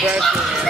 pressure